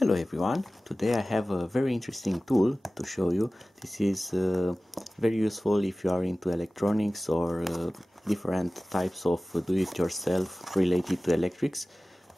Hello everyone, today I have a very interesting tool to show you. This is uh, very useful if you are into electronics or uh, different types of do-it-yourself related to electrics.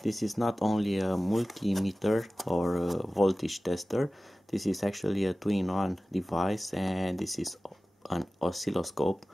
This is not only a multimeter or a voltage tester, this is actually a two-in-one device and this is an oscilloscope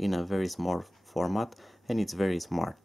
in a very small format and it's very smart.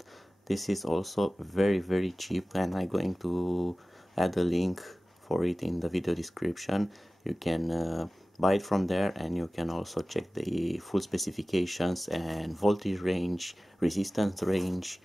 This is also very very cheap and I'm going to add a link for it in the video description. You can uh, buy it from there and you can also check the full specifications and voltage range resistance range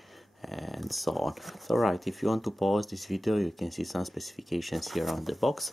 and so on. So right if you want to pause this video you can see some specifications here on the box.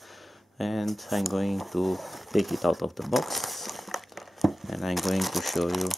And I'm going to take it out of the box. And I'm going to show you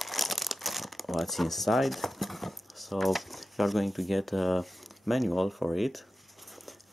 what's inside. So you are going to get a manual for it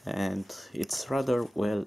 and it's rather well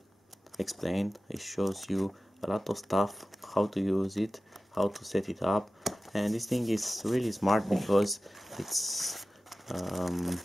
explained. It shows you a lot of stuff how to use it how to set it up. And this thing is really smart because it's um,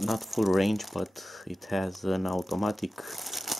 not full range but it has an automatic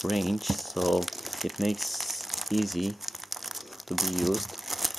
range so it makes easy to be used.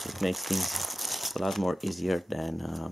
It makes things a lot more easier than uh,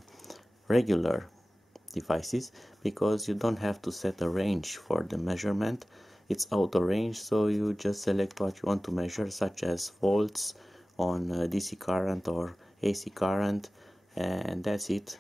regular devices because you don't have to set a range for the measurement. It's auto range so you just select what you want to measure such as volts on DC current or AC current and that's it.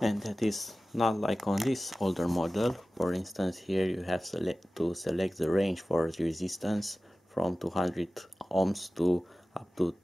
And that is not like on this older model. For instance here you have select to select the range for the resistance from 200 ohms to up to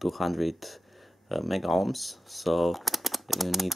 200 uh, mega ohms. So you need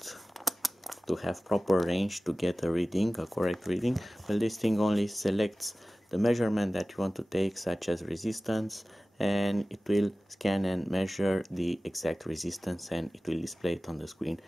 to have proper range to get a reading, a correct reading. Well, this thing only selects the measurement that you want to take, such as resistance, and it will scan and measure the exact resistance and it will display it on the screen.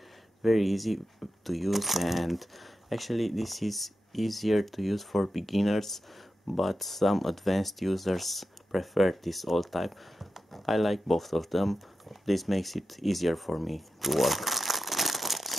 Very easy to use and actually this is easier to use for beginners but some advanced users prefer this old type. I like both of them. This makes it easier for me to work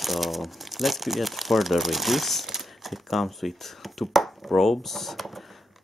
so let's get further with this. It comes with two probes.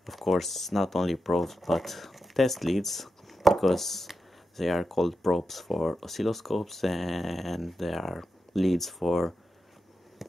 Of course not only probes but test leads because they are called probes for oscilloscopes and they are leads for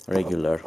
regular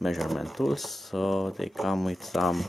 measurement tools. So they come with some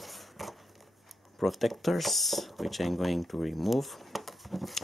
protectors which I'm going to remove.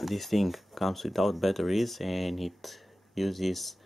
This thing comes without batteries and it uses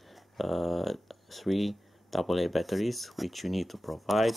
uh, three AA batteries which you need to provide.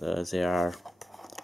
Uh, they are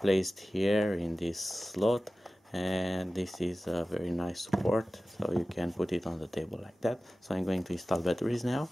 placed here in this slot and this is a very nice support so you can put it on the table like that. So I'm going to install batteries now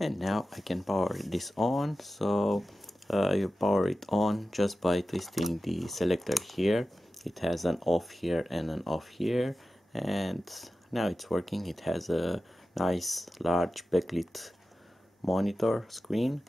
and now I can power this on. So uh, you power it on just by twisting the selector here. It has an off here and an off here and now it's working. It has a nice large backlit monitor screen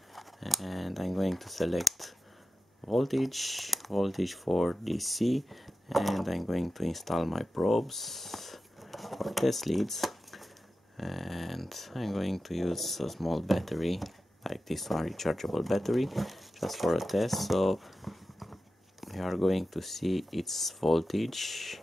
and I'm going to select voltage voltage for DC and I'm going to install my probes or test leads. And I'm going to use a small battery like this one rechargeable battery just for a test. So we are going to see its voltage.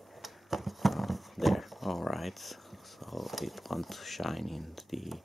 There alright so it won't shine in the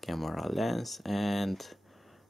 camera lens and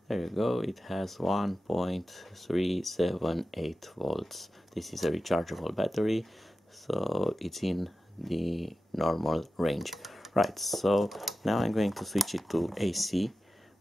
there you go. It has 1.378 volts. This is a rechargeable battery so it's in the normal range. Right so now I'm going to switch it to AC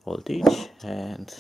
voltage and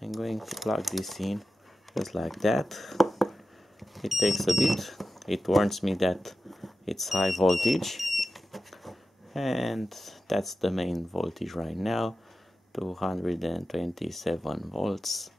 I'm going to plug this in just like that. It takes a bit. It warns me that it's high voltage and that's the main voltage right now 227 volts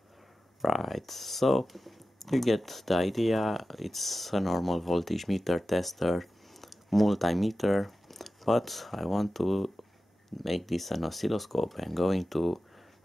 right? So you get the idea it's a normal voltage meter tester multimeter but I want to make this an oscilloscope and go into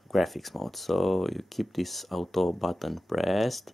graphics mode. So you keep this auto button pressed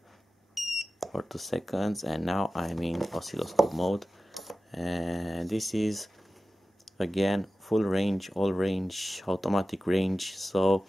for two seconds and now I'm in oscilloscope mode. And this is again full range all range automatic range. So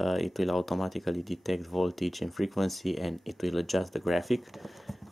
uh, it will automatically detect voltage and frequency and it will adjust the graphic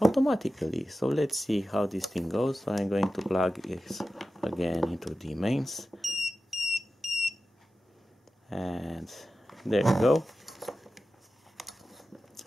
automatically. So let's see how this thing goes. So I'm going to plug this again into the mains. And there you go.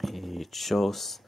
It shows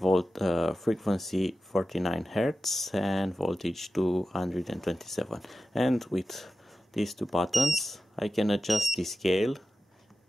volt uh, frequency 49 hertz and voltage 227 and with these two buttons I can adjust the scale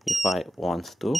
if I want to.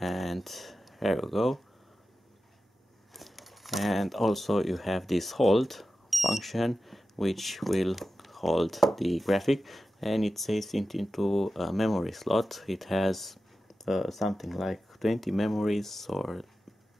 And there we go. And also you have this hold function which will hold the graphic. And it saves it into a memory slot. It has uh, something like 20 memories or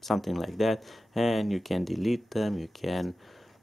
something like that. And you can delete them you can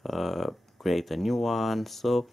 uh, create a new one. So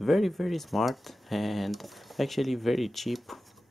very very smart and actually very cheap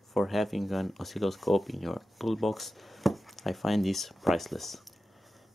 for having an oscilloscope in your toolbox. I find this priceless.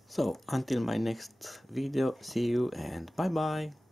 So until my next video see you and bye bye